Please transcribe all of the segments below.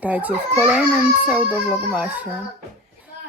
Witajcie w kolejnym pseudo-vlogmasie.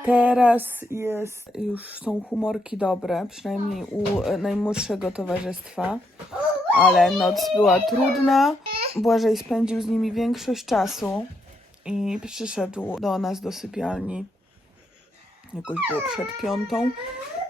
Teraz jest, już są humorki dobre, przynajmniej u najmłodszego towarzystwa, ale noc była trudna. Błażej spędził z nimi większość czasu i przyszedł do nas do sypialni. Jakoś było przed piątą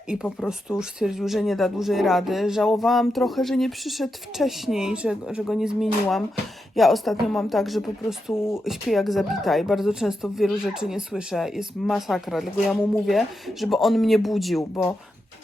i po prostu już stwierdził, że nie da dłużej rady. Żałowałam trochę, że nie przyszedł wcześniej, że, że go nie zmieniłam. Ja ostatnio mam tak, że po prostu śpię jak zabita i bardzo często wielu rzeczy nie słyszę. Jest masakra, dlatego ja mu mówię, żeby on mnie budził, bo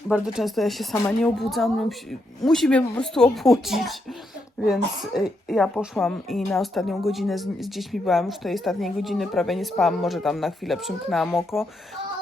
bardzo często ja się sama nie obudzam, musi, mnie po prostu obudzić. Więc y, ja poszłam i na ostatnią godzinę z, z dziećmi byłam. Już tej ostatniej godziny prawie nie spałam, może tam na chwilę przymknęłam oko,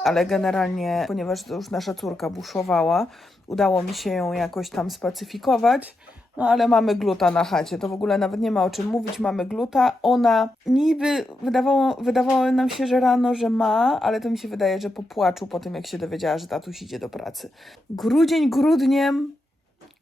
ale generalnie, ponieważ to już nasza córka buszowała, udało mi się ją jakoś tam spacyfikować. No ale mamy gluta na chacie, to w ogóle nawet nie ma o czym mówić, mamy gluta. Ona niby wydawało, wydawało nam się, że rano, że ma, ale to mi się wydaje, że po płaczu po tym, jak się dowiedziała, że tatuś idzie do pracy. Grudzień grudniem,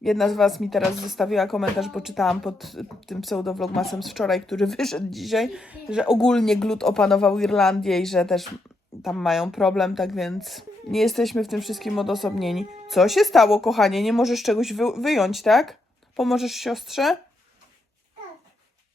Jedna z Was mi teraz zostawiła komentarz, bo czytałam pod tym pseudovlogmasem z wczoraj, który wyszedł dzisiaj, że ogólnie glut opanował Irlandię i że też tam mają problem, tak więc nie jesteśmy w tym wszystkim odosobnieni. Co się stało, kochanie? Nie możesz czegoś wy wyjąć, tak? Pomożesz siostrze?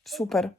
Super.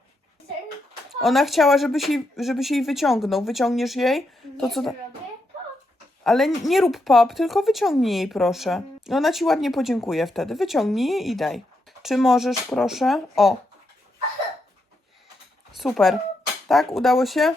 Ona chciała, żebyś jej, żebyś jej wyciągnął. Wyciągniesz jej? To co ta... Ale nie rób pop, tylko wyciągnij jej, proszę. Ona ci ładnie podziękuje wtedy. Wyciągnij jej i daj. Czy możesz, proszę? O. Super. Tak, udało się?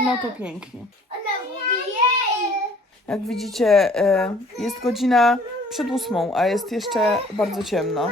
No to pięknie. Ona mówi jej! Jak widzicie, e, jest godzina przed ósmą, a jest jeszcze bardzo ciemno.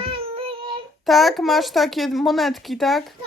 Tak, masz takie monetki, tak? To są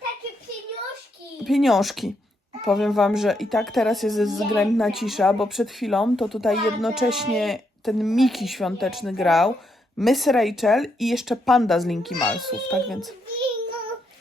takie pieniążki. Pieniążki. Powiem wam, że i tak teraz jest względna cisza, bo przed chwilą to tutaj jednocześnie ten Miki świąteczny grał, Miss Rachel i jeszcze Panda z Linki Malsów, tak więc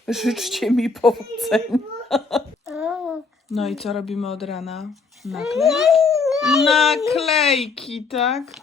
życzcie mi powodzenia. No i co robimy od rana? Naklejki? Naklejki, tak?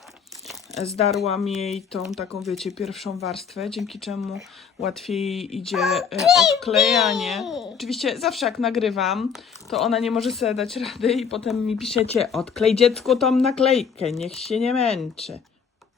Zdarłam jej tą taką, wiecie, pierwszą warstwę, dzięki czemu łatwiej idzie e, odklejanie. Oczywiście zawsze jak nagrywam, to ona nie może sobie dać rady i potem mi piszecie, odklej dziecku tą naklejkę, niech się nie męczy.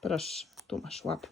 Proszę, tu masz łap.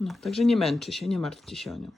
No, także nie męczy się, nie martwcie się o nią.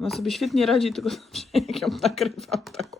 Ona sobie świetnie radzi, tylko zawsze jak ją nagrywam, akurat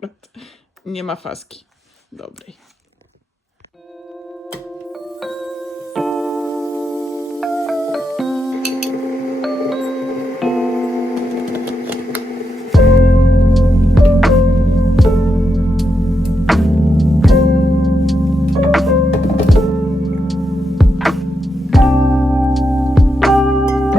nie ma faski dobrej.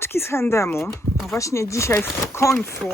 Paczki z H&M-u, to właśnie dzisiaj w końcu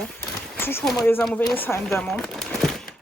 przyszło moje zamówienie z H&M-u.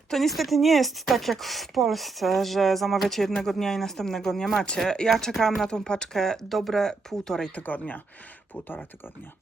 To niestety nie jest tak jak w Polsce, że zamawiacie jednego dnia i następnego dnia macie. Ja czekałam na tą paczkę dobre półtorej tygodnia. Półtora tygodnia.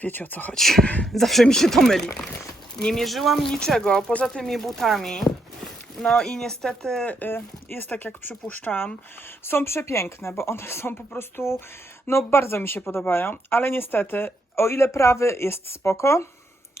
Wiecie o co chodzi. Zawsze mi się to myli. Nie mierzyłam niczego poza tymi butami. No i niestety y, jest tak jak przypuszczam. Są przepiękne, bo one są po prostu, no bardzo mi się podobają, ale niestety o ile prawy jest spoko,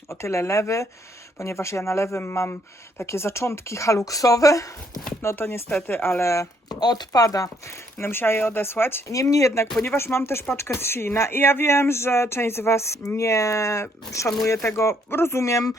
o tyle lewy, ponieważ ja na lewym mam takie zaczątki haluksowe, no to niestety, ale odpada. Będę musiała je odesłać. Niemniej jednak, ponieważ mam też paczkę z Sheina i ja wiem, że część z Was nie szanuje tego, rozumiem.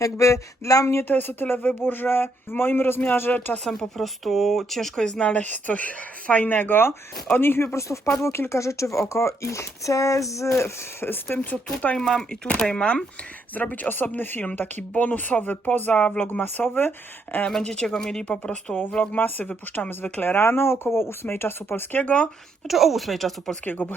Jakby dla mnie to jest o tyle wybór, że w moim rozmiarze czasem po prostu ciężko jest znaleźć coś fajnego. Od nich mi po prostu wpadło kilka rzeczy w oko i chcę z, z tym, co tutaj mam i tutaj mam, zrobić osobny film, taki bonusowy, poza vlogmasowy. E, będziecie go mieli po prostu vlogmasy, wypuszczamy zwykle rano, około 8 czasu polskiego. Znaczy o 8 czasu polskiego, bo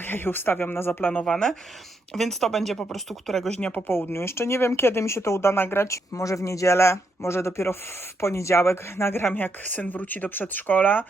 ja je ustawiam na zaplanowane. Więc to będzie po prostu któregoś dnia po południu. Jeszcze nie wiem, kiedy mi się to uda nagrać. Może w niedzielę, może dopiero w poniedziałek nagram, jak syn wróci do przedszkola.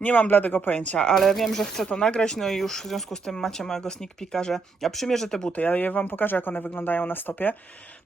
Nie mam bladego pojęcia, ale wiem, że chcę to nagrać, no i już w związku z tym macie mojego sneak peeka, że ja przymierzę te buty, ja je wam pokażę, jak one wyglądają na stopie,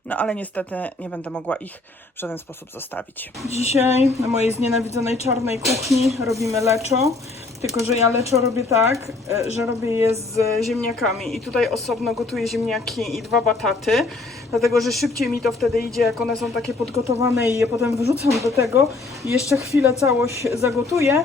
no ale niestety nie będę mogła ich w żaden sposób zostawić. Dzisiaj na mojej znienawidzonej czarnej kuchni robimy leczo. Tylko, że ja leczo robię tak, e, że robię je z ziemniakami i tutaj osobno gotuję ziemniaki i dwa bataty, dlatego, że szybciej mi to wtedy idzie, jak one są takie podgotowane i je potem wrzucam do tego i jeszcze chwilę całość zagotuję,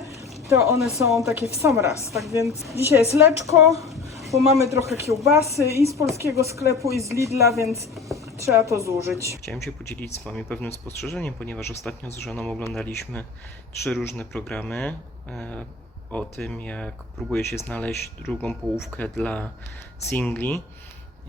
to one są takie w sam raz. Tak więc dzisiaj jest leczko, bo mamy trochę kiełbasy i z polskiego sklepu i z Lidla, więc trzeba to zużyć. Chciałem się podzielić z Wami pewnym spostrzeżeniem, ponieważ ostatnio z żoną oglądaliśmy trzy różne programy e, o tym, jak próbuje się znaleźć drugą połówkę dla singli.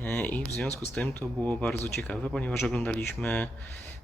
E, I w związku z tym to było bardzo ciekawe, ponieważ oglądaliśmy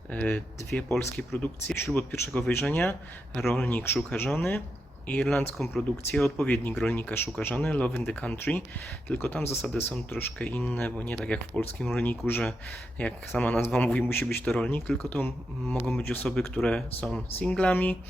e, dwie polskie produkcje: Ślub od pierwszego wejrzenia, Rolnik szuka żony i irlandzką produkcję Odpowiednik rolnika szuka żony, Love in the Country. Tylko tam zasady są troszkę inne, bo nie tak jak w polskim rolniku, że jak sama nazwa mówi, musi być to rolnik, tylko to mogą być osoby, które są singlami,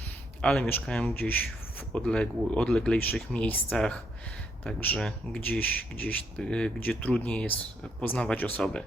ale mieszkają gdzieś w odległ, odleglejszych miejscach, także gdzieś, gdzieś y, gdzie trudniej jest poznawać osoby.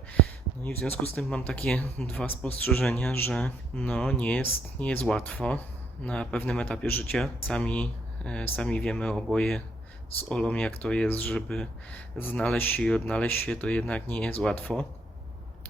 No i w związku z tym mam takie dwa spostrzeżenia, że no nie jest, nie jest łatwo na pewnym etapie życia. Sami, e, sami wiemy oboje z Olą, jak to jest, żeby znaleźć się i odnaleźć się, to jednak nie jest łatwo.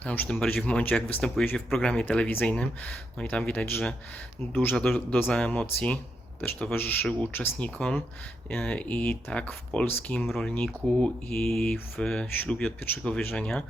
A już tym bardziej w momencie, jak występuje się w programie telewizyjnym, no i tam widać, że duża do, doza emocji też towarzyszy uczestnikom e, i tak w polskim rolniku i w ślubie od pierwszego wejrzenia.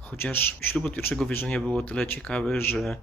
Chociaż ślub od pierwszego wejrzenia było tyle ciekawy, że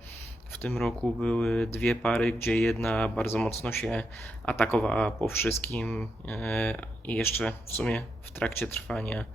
w tym roku były dwie pary, gdzie jedna bardzo mocno się atakowała po wszystkim e, i jeszcze w sumie w trakcie trwania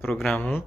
programu.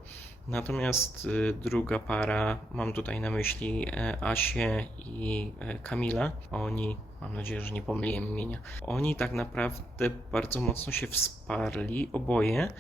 Natomiast y, druga para, mam tutaj na myśli e, Asię i e, Kamila. Oni, mam nadzieję, że nie pomyliłem imienia. Oni tak naprawdę bardzo mocno się wsparli, oboje,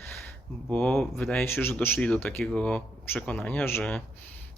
bo wydaje się, że doszli do takiego przekonania, że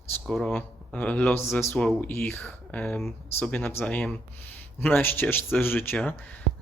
skoro e, los zesłał ich sobie nawzajem na ścieżce życia,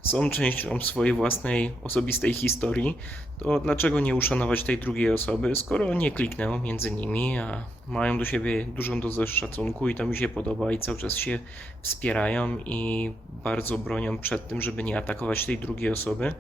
są częścią swojej własnej osobistej historii, to dlaczego nie uszanować tej drugiej osoby, skoro nie kliknęło między nimi, a mają do siebie dużą dozę szacunku i to mi się podoba i cały czas się wspierają i bardzo bronią przed tym, żeby nie atakować tej drugiej osoby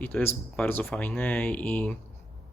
i to jest bardzo fajne i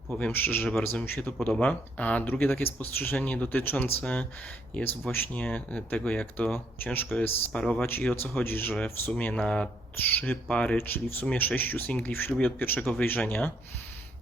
powiem szczerze, że bardzo mi się to podoba. A drugie takie spostrzeżenie dotyczące jest właśnie tego, jak to ciężko jest sparować i o co chodzi, że w sumie na trzy pary, czyli w sumie sześciu singli w ślubie od pierwszego wejrzenia,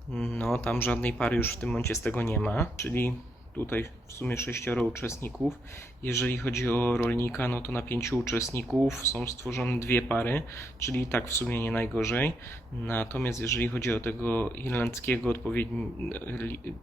no tam żadnej pary już w tym momencie z tego nie ma, czyli tutaj w sumie sześcioro uczestników. Jeżeli chodzi o rolnika, no to na pięciu uczestników są stworzone dwie pary, czyli tak w sumie nie najgorzej. Natomiast jeżeli chodzi o tego irlandzkiego odpowiedni,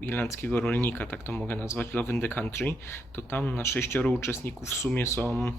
irlandzkiego rolnika, tak to mogę nazwać, Love in the Country, to tam na sześcioro uczestników w sumie są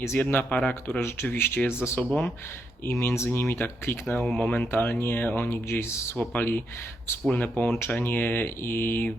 jest jedna para, która rzeczywiście jest za sobą i między nimi tak kliknęło momentalnie, oni gdzieś złapali wspólne połączenie i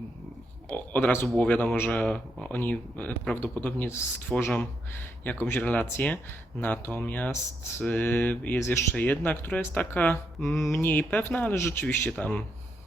od razu było wiadomo, że oni e, prawdopodobnie stworzą jakąś relację. Natomiast y, jest jeszcze jedna, która jest taka mniej pewna, ale rzeczywiście tam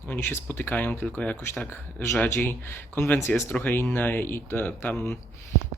oni się spotykają tylko jakoś tak rzadziej. Konwencja jest trochę inna i ta, tam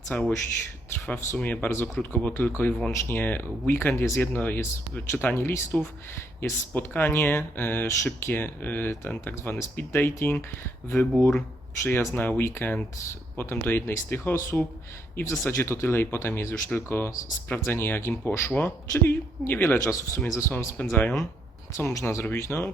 całość trwa w sumie bardzo krótko, bo tylko i wyłącznie weekend jest jedno, jest czytanie listów, jest spotkanie, e, szybkie e, ten tak zwany speed dating, wybór, przyjazd na weekend, potem do jednej z tych osób i w zasadzie to tyle i potem jest już tylko sprawdzenie jak im poszło, czyli niewiele czasu w sumie ze sobą spędzają. Co można zrobić? No,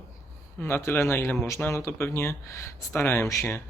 na tyle, na ile można, no to pewnie starają się e,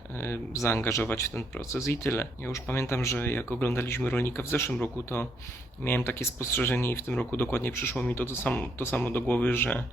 zaangażować w ten proces i tyle. Ja już pamiętam, że jak oglądaliśmy rolnika w zeszłym roku, to miałem takie spostrzeżenie i w tym roku dokładnie przyszło mi to, to, samo, to samo do głowy, że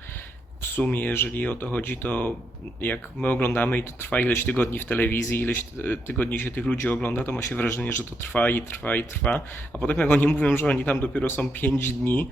w sumie, jeżeli o to chodzi, to jak my oglądamy i to trwa ileś tygodni w telewizji, ileś ty- tygodni się tych ludzi ogląda, to ma się wrażenie, że to trwa i trwa i trwa, a potem jak oni mówią, że oni tam dopiero są 5 dni,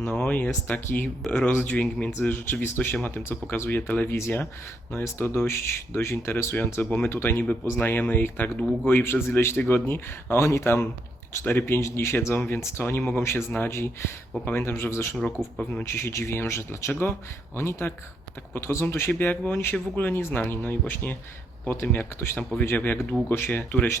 no, jest taki rozdźwięk między rzeczywistością a tym, co pokazuje telewizja. No, jest to dość, dość interesujące, bo my tutaj niby poznajemy ich tak długo i przez ileś tygodni, a oni tam 4-5 dni siedzą, więc to oni mogą się znać i bo pamiętam, że w zeszłym roku w pewnym momencie się dziwiłem, że dlaczego oni tak, tak podchodzą do siebie, jakby oni się w ogóle nie znali. No i właśnie po tym jak ktoś tam powiedział, jak długo się któreś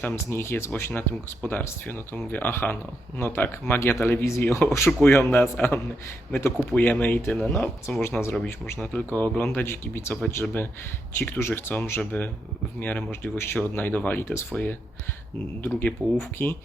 tam z nich jest właśnie na tym gospodarstwie, no to mówię, aha, no, no tak, magia telewizji oszukują nas, a my, my to kupujemy i tyle. No, co można zrobić? Można tylko oglądać i kibicować, żeby ci, którzy chcą, żeby w miarę możliwości odnajdowali te swoje drugie połówki.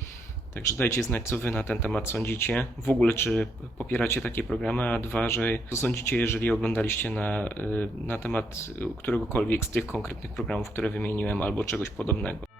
Także dajcie znać, co wy na ten temat sądzicie. W ogóle, czy popieracie takie programy, a dwa, że co sądzicie, jeżeli oglądaliście na, y, na temat któregokolwiek z tych konkretnych programów, które wymieniłem, albo czegoś podobnego.